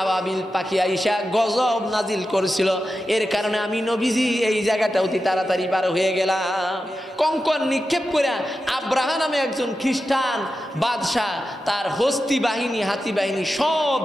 আবাবিল পাখি আইসা গজব নাজিল করেছিল। এর কারণে আমি নবীজি এই জায়গাটা অতি তাড়াতাড়ি পার হয়ে গেলাম। কঙ্কন নিক্ষেপ করে আব্রাহা নামে একজন খ্রিস্টান বাদশাহ, তার হস্তি বাহিনী, হাতি বাহিনী সব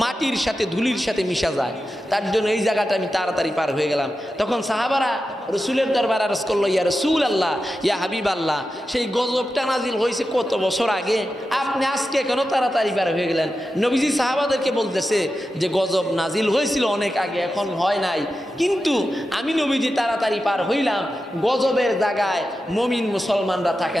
মাটির সাথে, ধুলির সাথে মিশা যায়। তার জন্য এই জায়গাটা আমি তাড়াতাড়ি পার হয়ে গেলাম। তখন সাহাবারা রসুলের দরবার আরস করল, ইয়া রসুল আল্লাহ ইয়া হাবিব আল্লাহ সেই গজবটা নাজিল হয়েছে কত বছর আগে? আপনি আজকে কেন তাড়াতাড়ি পার হয়ে গেলেন? নবীজি সাহাবাদেরকে বলতেছে যে, গজব নাজিল হয়েছিল অনেক আগে, এখন হয় নাই। কিন্তু আমি নবীজি তাড়াতাড়ি পার হইলাম, গজবের জায়গায় মমিন মুসলমানরা থাকে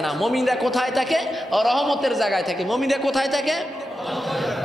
না। মমিনরা কোথায় থাকে? রহমতের জায়গায় থাকে। মমিনরা কোথায় থাকে?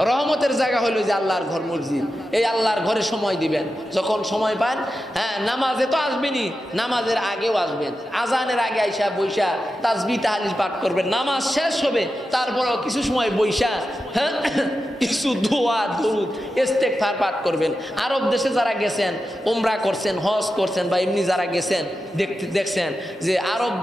রহমতের জায়গা হইল যে আল্লাহর ঘর মসজিদ। এই আল্লাহর ঘরে সময় দিবেন। যখন সময় পান হ্যাঁ নামাজে তো আসবেনই, নামাজের আগেও আসবেন। আজানের আগে আইসা বৈশা তাজবি, তাহালিল পাঠ করবেন। নামাজ শেষ হবে, তারপরেও কিছু সময় বৈশা হ্যাঁ কিছু দোয়া, দরুদ ইস্তেকফার পাঠ করবেন। আরব দেশে যারা গেছেন ওমরা করছেন, হজ করছেন বা এমনি যারা গেছেন, দেখতে দেখছেন যে আরব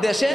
দেশে,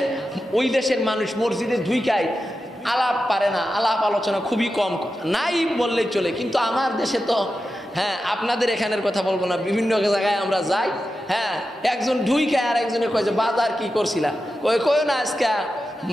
ওই দেশের মানুষ মসজিদে ধুইকায় আলাপ পারে না, আলাপ আলোচনা খুবই কম নাই বললেই চলে। কিন্তু আমার দেশে তো হ্যাঁ আপনাদের এখানের কথা বলব না, বিভিন্ন জায়গায় আমরা যাই হ্যাঁ একজন ঢুইকে আর একজনে কয় যে, বাজার কি করছিলাম কই কই না আজকে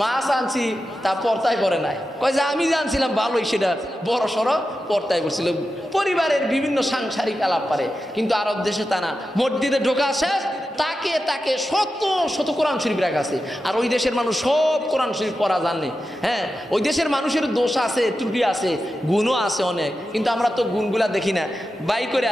মাছ আনছি, তা পর্তায় পরে নাই। কয় যে, আমি জানছিলাম ভালোই, সেটা বড় সড়ো পর্তায় পড়ছিল। পরিবারের বিভিন্ন সাংসারিক আলাপ পারে, কিন্তু আরব দেশে তা না। মসজিদে ঢোকা শেষ তাকে তাকে শত শত কোরআন শরীফ রাখা আছে। আর ওই দেশের মানুষ সব কোরআন শরীফ পড়া জানে। হ্যাঁ ওই দেশের মানুষের দোষ আছে, ত্রুটি আছে, গুণও আছে অনেক। কিন্তু আমরা তো গুণগুলা দেখি না। বাই করে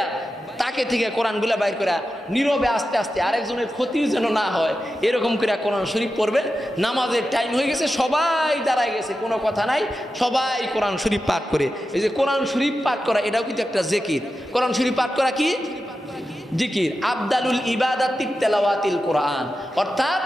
তাকে থেকে কোরআনগুলা বাইর করে নীরবে আস্তে আস্তে আরেকজনের ক্ষতিও যেন না হয়, এরকম করে কোরআন শরীফ পড়বে। নামাজের টাইম হয়ে গেছে, সবাই দাঁড়ায় গেছে, কোনো কথা নাই। সবাই কোরআন শরীফ পাঠ করে। এই যে কোরআন শরীফ পাঠ করা, এটাও কিন্তু একটা জেকির। কোরআন শরীফ পাঠ করা কি? জিকির, আবদালুল ইবাদাতিল তেলাওয়াতিল কোরআন অর্থাৎ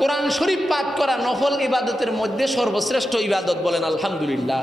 কোরআন শরীফ পাঠ করা নফল ইবাদতের মধ্যে সর্বশ্রেষ্ঠ ইবাদত বলেন আলহামদুলিল্লাহ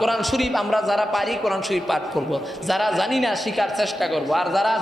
কোরআন শরীফ আমরা যারা পারি কোরআন শরীফ পাঠ করব। যারা জানি না শিকার চেষ্টা করব। আর যারা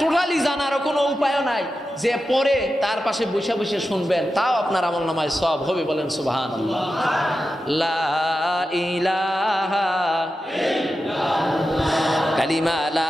টোটালি জানারও কোনো উপায়ও নাই, যে পরে তার পাশে বসে বসে শুনবেন, তাও আপনার আমল নামায় সব হবে বলেন সুবাহান লা ইলাহা কালিমা লা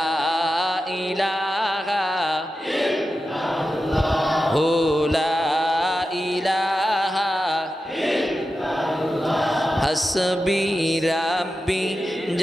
হাসবি রাব্বি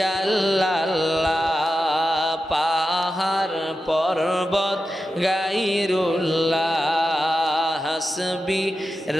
জাল্লাল্লাহ পাহাড় পর্বত গাইরুল্লাহ হাসবি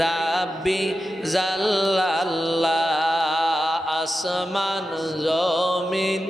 রাব্বি জাল্লাল্লাহ আসমান জমিন।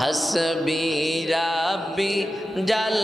হাসবি রাব্বি জাল্লাল্লাহ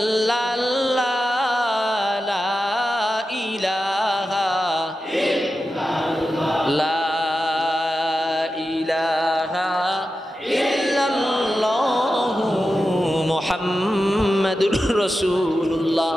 মুহাম্মাদুর রাসূলুল্লাহ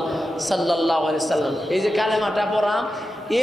সাল্লাল্লাহু সাল্লাম। এই যে কালেমাটা পড়াম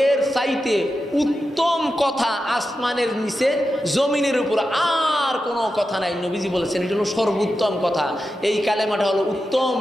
এর চাইতে উত্তম কথা আসমানের নিচে, জমিনের উপর আর কোনো কথা নাই। নবীজি বলেছেন, এটা হলো সর্বোত্তম কথা। এই কালেমাটা হলো উত্তম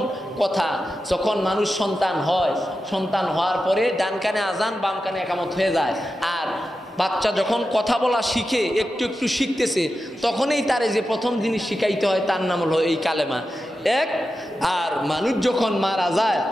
কথা। যখন মানুষ সন্তান হয়, সন্তান হওয়ার পরে ডান কানে আজান, বাম কানে একামত হয়ে যায়। আর বাচ্চা যখন কথা বলা শিখে, একটু একটু শিখতেছে, তখনই তারে যে প্রথম জিনিস শিখাইতে হয়, তার নাম হলো এই কালেমা। এক আর মানুষ যখন মারা যায়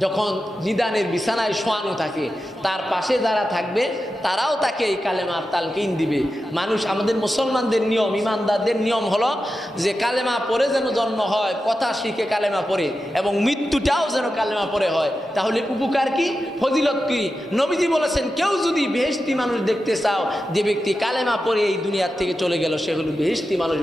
যখন নিদানের বিছানায় শোয়ানো থাকে তার পাশে যারা থাকবে, তারাও তাকে এই কালেমার তালকিন দিবে। মানুষ, আমাদের মুসলমানদের নিয়ম, ইমানদারদের নিয়ম হলো যে কালেমা পরে যেন জন্ম হয়, কথা শিখে কালেমা পড়ে এবং মৃত্যুটাও যেন কালেমা পরে হয়। তাহলে উপকার কি? ফজিলত কি? নবীজি বলেছেন, কেউ যদি বেহেস্তি মানুষ দেখতে চাও, যে ব্যক্তি কালেমা পরে এই দুনিয়ার থেকে চলে গেল, সে হলো বেহেস্তি মানুষ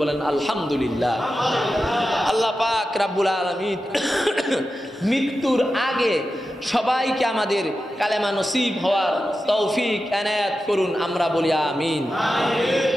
বলেন, আলহামদুলিল্লাহ। আল্লাহ পাক রাব্বুল আলমিন মৃত্যুর আগে সবাইকে আমাদের কালেমা নসিব হওয়ার তৌফিক এনায়াত করুন, আমরা বলি আমিন।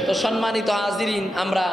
তো সম্মানিত হাজিরিন, আমরা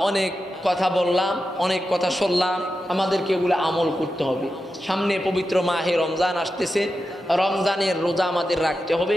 অনেক কথা বললাম, অনেক কথা শুনলাম, আমাদেরকে এগুলো আমল করতে হবে। সামনে পবিত্র মাহে রমজান আসতেছে, রমজানের রোজা আমাদের রাখতে হবে,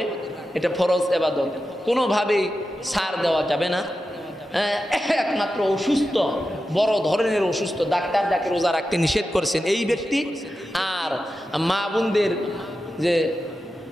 এটা ফরজ এবাদত। কোনোভাবেই ছাড় দেওয়া যাবে না। একমাত্র অসুস্থ, বড় ধরনের অসুস্থ, ডাক্তার যাকে রোজা রাখতে নিষেধ করেছেন, এই ব্যক্তি আর মা বোনদের যে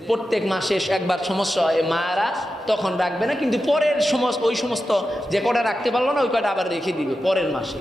প্রত্যেক মাসে একবার সমস্যা হয় মারা তখন রাখবে না, কিন্তু পরের সমস্ত, ওই সমস্ত যে কটা রাখতে পারল না, ওই কটা আবার রেখে দিবে পরের মাসে।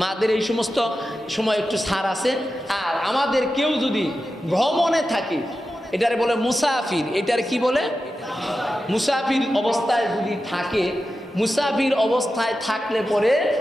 মাদের এই সমস্ত সময় একটু ছাড় আছে, আর আমাদের কেউ যদি ভ্রমণে থাকে, এটারে বলে মুসাফির, এটার কি বলে? মুসাফির অবস্থায় যদি থাকে মুসাফির অবস্থায় থাকলে পরে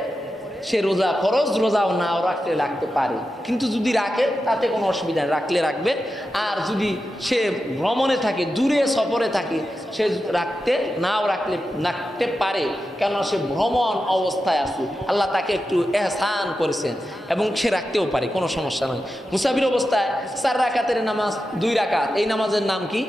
সে রোজা ফরজ রোজাও নাও রাখতে রাখতে পারে। কিন্তু যদি রাখে, তাতে কোনো অসুবিধা নেই, রাখলে রাখবে। আর যদি সে ভ্রমণে থাকে, দূরে সফরে থাকে, সে রাখতে, নাও রাখলে রাখতে পারে। কেন সে ভ্রমণ অবস্থায় আছে। আল্লাহ তাকে একটু এহসান করেছেন এবং সে রাখতেও পারে, কোনো সমস্যা নয় মুসাফির অবস্থায় চার রাকাতের নামাজ, দুই রাকাত। এই নামাজের নাম কি?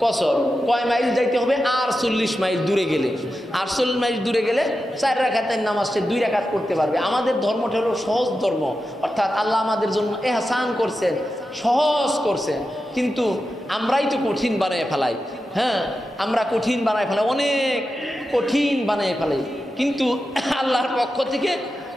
কসর। কয় মাইল যাইতে হবে? আর চল্লিশ মাইল দূরে গেলে। আর চল্লিশ মাইল দূরে গেলে চার রাখাতের নামাজ সে দুই রাখাত করতে পারবে। আমাদের ধর্মটা হলো সহজ ধর্ম। অর্থাৎ আল্লাহ আমাদের জন্য এহসান করছেন, সহজ করছেন। কিন্তু আমরাই তো কঠিন বানিয়ে ফেলাই। হ্যাঁ আমরা কঠিন বানায় ফেলাই, অনেক কঠিন বানিয়ে ফেলাই। কিন্তু আল্লাহর পক্ষ থেকে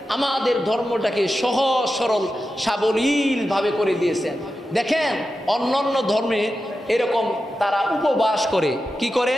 আমাদের ধর্মটাকে সহজ, সরল, সাবলীলভাবে করে দিয়েছেন। দেখেন অন্য অন্য ধর্মে এরকম তারা উপবাস করে। কি করে?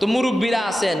তো মুরব্বীরা আছেন।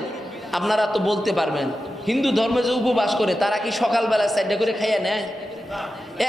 আপনারা তো বলতে পারবেন, হিন্দু ধর্মে যে উপবাস করে, তারা কি সকালবেলা সাইডে করে খাইয়ে নেয়?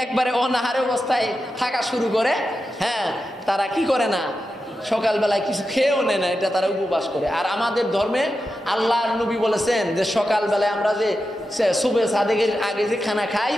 একবারে অনাহারে অবস্থায় থাকা শুরু করে। হ্যাঁ তারা কি করে না? সকালবেলায় কিছু খেয়েও নেয় না, এটা তারা উপবাস করে। আর আমাদের ধর্মে আল্লাহ নবী বলেছেন যে সকালবেলায় আমরা যে সুবে সাদেকের আগে যে খানা খাই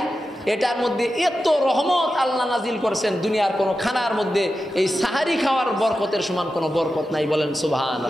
এটার মধ্যে এত রহমত আল্লাহ নাজিল করেছেন, দুনিয়ার কোনো খানার মধ্যে এই সাহারি খাওয়ার বরকতের সমান কোনো বরকত নাই বলেন সুবাহান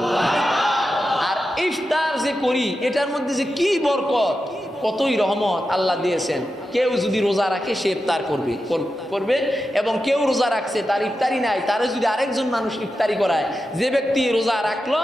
আর ইফতার যে করি, এটার মধ্যে যে কি বরকত, কতই রহমত আল্লাহ দিয়েছেন। কেউ যদি রোজা রাখে, সে ইফতার করবে, কর- করবে এবং কেউ রোজা রাখছে, তার ইফতারি নাই, তারে যদি আরেকজন মানুষ ইফতারি করায়, যে ব্যক্তি রোজা রাখল,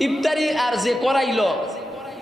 ইফতারি আর যে করাইলো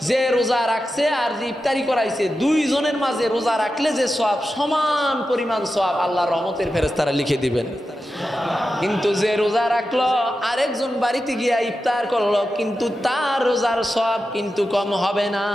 যে রোজা রাখছে আর যে ইফতারি করাইছে, দুইজনের মাঝে রোজা রাখলে যে সব সমান পরিমাণ সব আল্লাহ রহমতের ফেরেস্তারা লিখে দিবেন। কিন্তু যে রোজা রাখল, আরেকজন বাড়িতে গিয়া ইফতার করল, কিন্তু তার রোজার সব কিন্তু কম হবে না।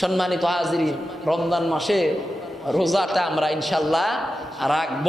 সম্মানিত হাজরি রমজান মাসে রোজাটা আমরা ইনশাল্লাহ রাখব,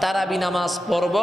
তারাবি নামাজ পড়ব।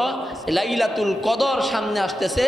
লাইলাতুল কদর সামনে আসতেছে,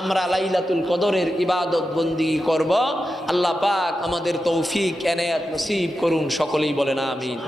আমরা লাইলাতুল কদরের ইবাদত বন্দি করব। আল্লাহ পাক আমাদের তৌফিক এনে নসিব করুন, সকলেই বলে না আমিন।